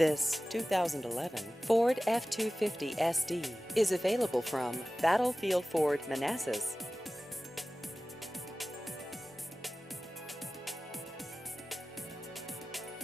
This 2011 Ford F-250 SD is available from Battlefield Ford Manassas.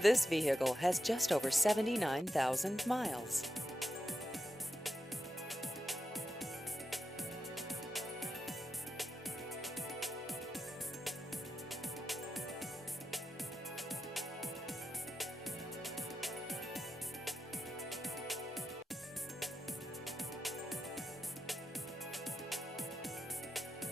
This vehicle has just over 79,000 miles.